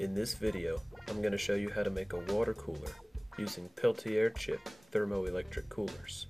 In this video, I'm going to show you how to make a water cooler using Peltier chip thermoelectric coolers.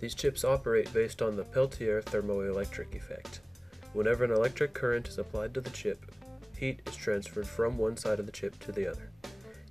These chips operate based on the Peltier thermoelectric effect. Whenever an electric current is applied to the chip, heat is transferred from one side of the chip to the other.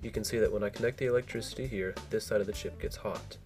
You can see that when I connect the electricity here, this side of the chip gets hot.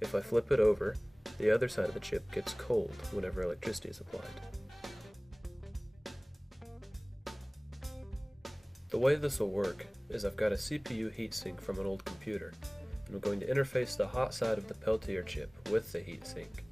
If I flip it over, the other side of the chip gets cold whenever electricity is applied. The way this will work is I've got a CPU heatsink from an old computer, and I'm going to interface the hot side of the Peltier chip with the heatsink.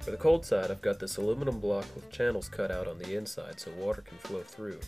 For the cold side, I've got this aluminum block with channels cut out on the inside so water can flow through,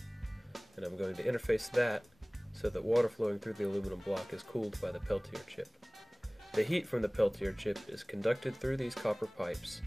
and I'm going to interface that so that water flowing through the aluminum block is cooled by the Peltier chip. The heat from the Peltier chip is conducted through these copper pipes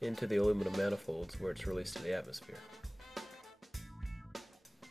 into the aluminum manifolds where it's released to the atmosphere.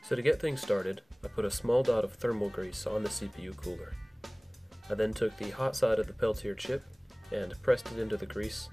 So to get things started, I put a small dot of thermal grease on the CPU cooler. I then took the hot side of the Peltier chip and pressed it into the grease,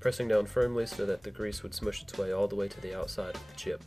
pressing down firmly so that the grease would smush its way all the way to the outside of the chip.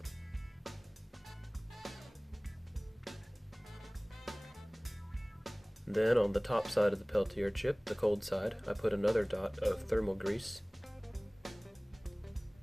Then on the top side of the Peltier chip, the cold side, I put another dot of thermal grease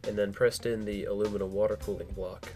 and then pressed in the aluminum water cooling block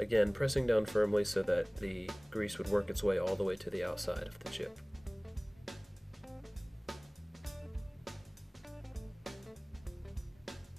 Again, pressing down firmly so that the grease would work its way all the way to the outside of the chip.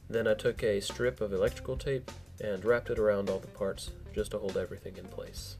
Then I took a strip of electrical tape and wrapped it around all the parts just to hold everything in place.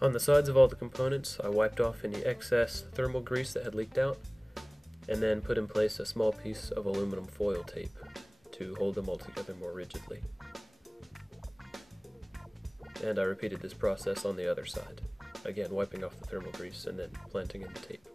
On the sides of all the components, I wiped off any excess thermal grease that had leaked out, and then put in place a small piece of aluminum foil tape to hold them all together more rigidly. And I repeated this process on the other side, again wiping off the thermal grease and then planting in the tape.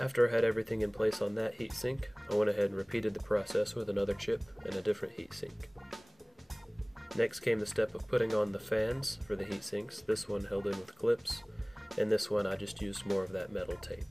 After I had everything in place on that heatsink, I went ahead and repeated the process with another chip and a different heatsink. Next came the step of putting on the fans for the heatsinks, this one held in with clips, and this one I just used more of that metal tape.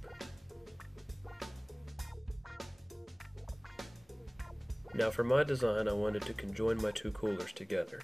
Now for my design I wanted to conjoin my two coolers together.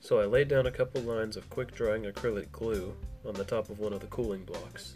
So I laid down a couple lines of quick drying acrylic glue on the top of one of the cooling blocks.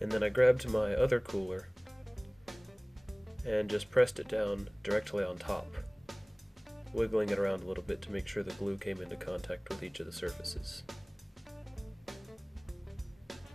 And then I grabbed my other cooler and just pressed it down directly on top, wiggling it around a little bit to make sure the glue came into contact with each of the surfaces.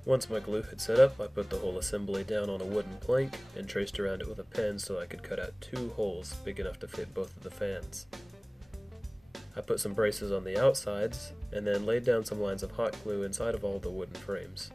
Once my glue had set up, I put the whole assembly down on a wooden plank and traced around it with a pen so I could cut out two holes big enough to fit both of the fans. I put some braces on the outsides, and then laid down some lines of hot glue inside of all the wooden frames,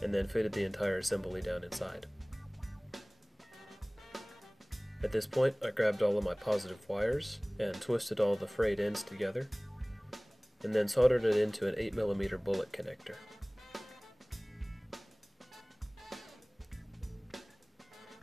and then fitted the entire assembly down inside. At this point, I grabbed all of my positive wires and twisted all the frayed ends together, and then soldered it into an 8mm bullet connector.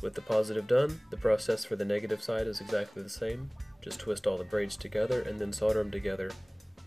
With the positive done, the process for the negative side is exactly the same. Just twist all the braids together and then solder them together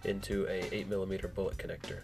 into a 8mm bullet connector.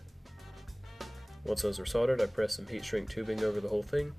Once those are soldered, I press some heat shrink tubing over the whole thing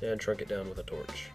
and shrunk it down with a torch.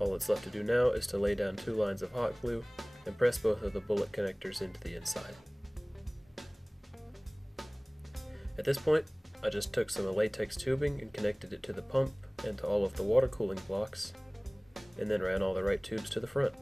All that's left to do now is to lay down two lines of hot glue and press both of the bullet connectors into the inside. At this point, I just took some latex tubing and connected it to the pump into all of the water cooling blocks, and then ran all the right tubes to the front.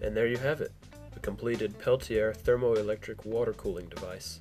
And there you have it, a completed Peltier thermoelectric water cooling device.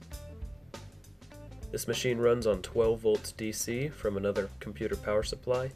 This machine runs on 12 volts DC from another computer power supply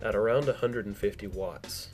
at around 150 watts.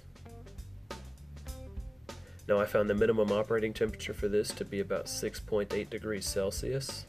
Now I found the minimum operating temperature for this to be about 6.8 degrees Celsius,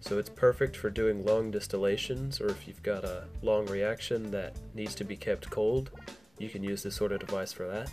so it's perfect for doing long distillations or if you've got a long reaction that needs to be kept cold, you can use this sort of device for that.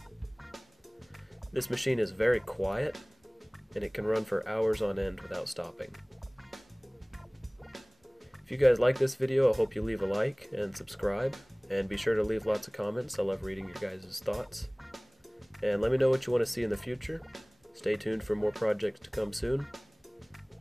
This machine is very quiet and it can run for hours on end without stopping. If you guys like this video, I hope you leave a like and subscribe and be sure to leave lots of comments. I love reading your guys' thoughts. And let me know what you want to see in the future. Stay tuned for more projects to come soon.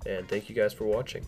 And thank you guys for watching.